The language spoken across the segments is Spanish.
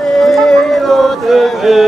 nacido te ve.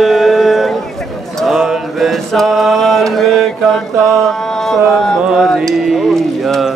Salve, salve, cantaba María.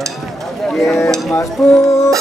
¿Quién más pura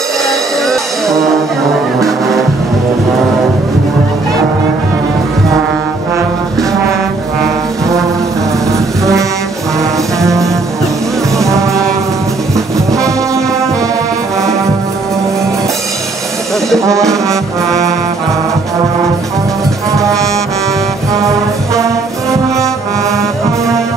Madre,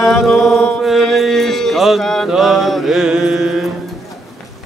a tu lado feliz cantaré.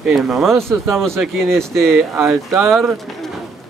Bien, mamás, estamos aquí en este altar,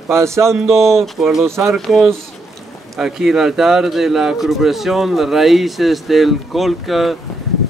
pasando por los arcos, aquí el altar de la corporación, las raíces del Colca,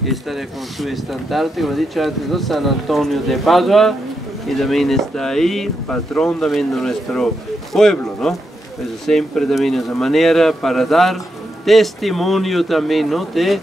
está con su estandarte, como he dicho antes, ¿no? San Antonio de Padua, y también está ahí, patrón también de nuestro pueblo, ¿no? Pues siempre también es una manera para dar testimonio también, ¿no? De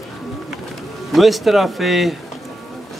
nuestra fe,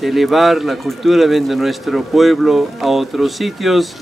elevar la cultura de nuestro pueblo a otros sitios.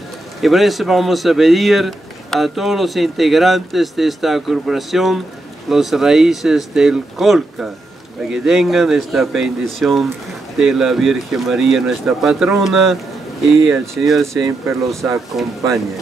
Y por eso vamos a pedir a todos los integrantes de esta corporación los raíces del Colca, para que tengan esta bendición de la Virgen María, nuestra patrona, y el Señor siempre los acompañe.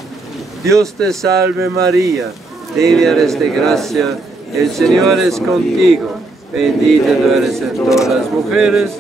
Dios te salve María, llena eres de gracia, el Señor es contigo, bendita tú eres entre todas las mujeres,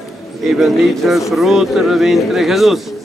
y bendito el fruto del vientre Jesús.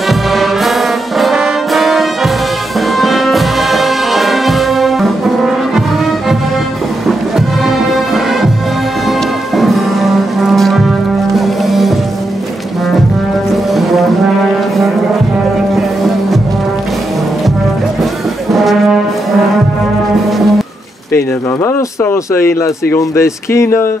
Estamos ahí en la segunda esquina.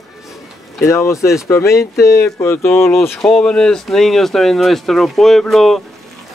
Y damos despamente por todos los jóvenes, niños de nuestro pueblo,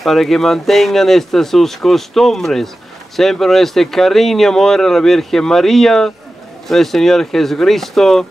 para que mantengan estas sus costumbres. Siempre este cariño, amor a la Virgen María, del Señor Jesucristo,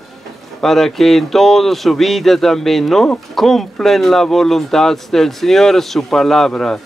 para que en toda su vida también no cumplen la voluntad del Señor, su palabra.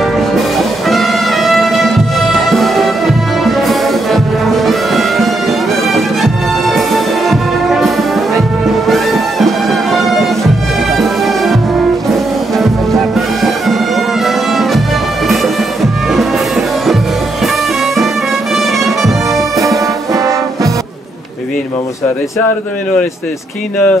Rezar también en esta esquina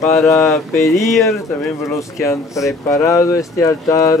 para pedir también por los que han preparado este altar.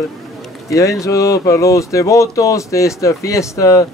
Y en saludo para los devotos de esta fiesta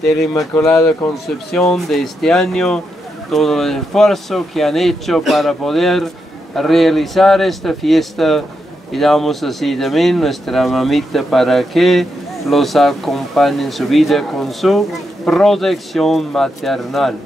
de la Inmaculada Concepción de este año, todo el esfuerzo que han hecho para poder realizar esta fiesta. Y damos así también nuestra mamita para que los acompañe en su vida con su protección maternal.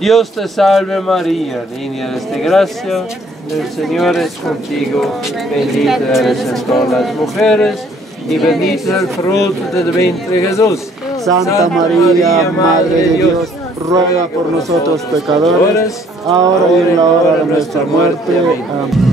Dios te salve María, niña de gracia, el Señor es contigo, bendita eres en todas las mujeres y bendito el fruto de tu vientre Jesús. Santa María, Madre de Dios, ruega por nosotros pecadores, ahora y en la hora de nuestra muerte. Amén.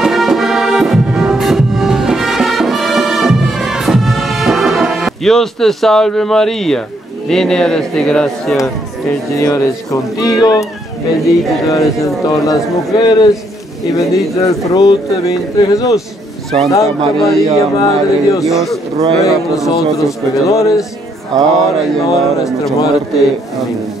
Dios te salve María, llena eres de gracia, el Señor es contigo, bendita eres en todas las mujeres y bendito el fruto de vientre Jesús. Santa, María, Madre de Dios, ruega por nosotros pecadores, ahora y en la hora de nuestra muerte. Amén.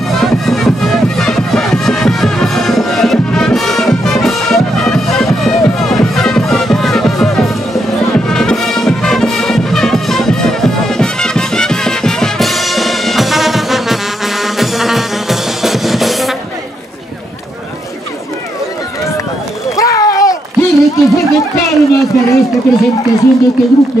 Para esta presentación de este grupo.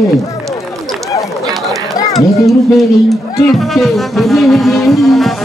Este grupo de encanto, de nuevo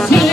de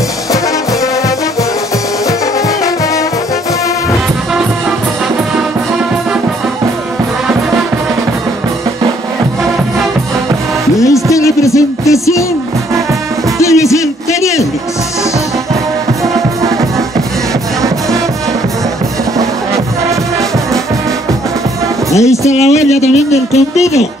Ahí está la olla también del convino.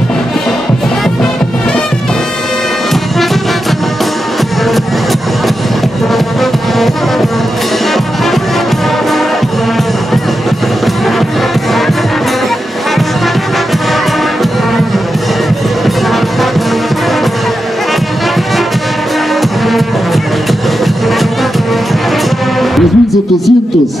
3.700,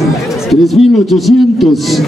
3.800,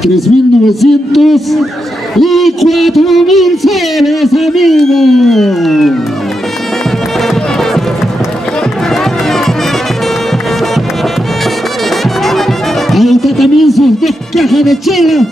3.900 y 4.000 soles, amigos. Ahí está también sus dos cajas de chela.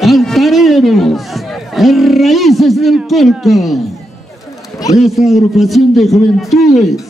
Altareros, raíces del Colca. Esta agrupación de juventudes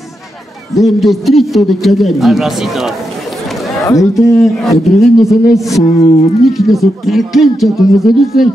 del distrito de Cayari. Ahí está entregándoseles su líquida, su carcancha, como se dice,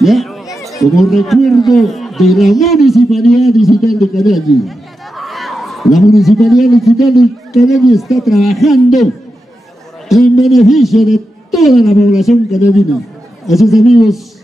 ya, como recuerdo de la municipalidad digital de Cayari. La municipalidad digital de Cayari está trabajando en beneficio de toda la población canadina. Así es amigos,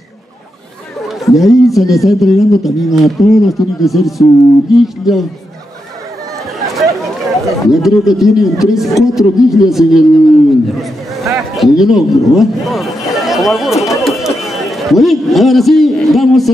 y ahí se le está entregando también a todos, tiene que ser su guiglia. Ya creo que tiene tres, cuatro guiglias en el, en el hombro, ¿va? Muy bien, ahora sí, vamos a,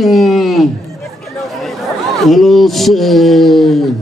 a los eh,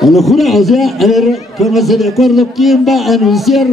a los jurados, ¿ya? A ver, pónganse de acuerdo quién va a anunciar,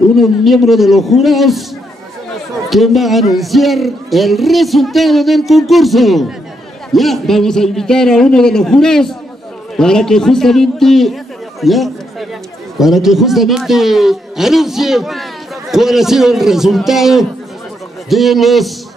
uno miembro de los jurados, quién va a anunciar el resultado del concurso. Ya, vamos a invitar a uno de los jurados para que justamente, ya, para que justamente anuncie cuál ha sido el resultado de los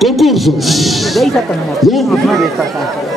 concursos. ¿Ya?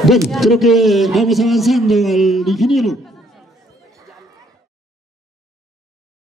Bueno, creo que vamos avanzando al ingeniero.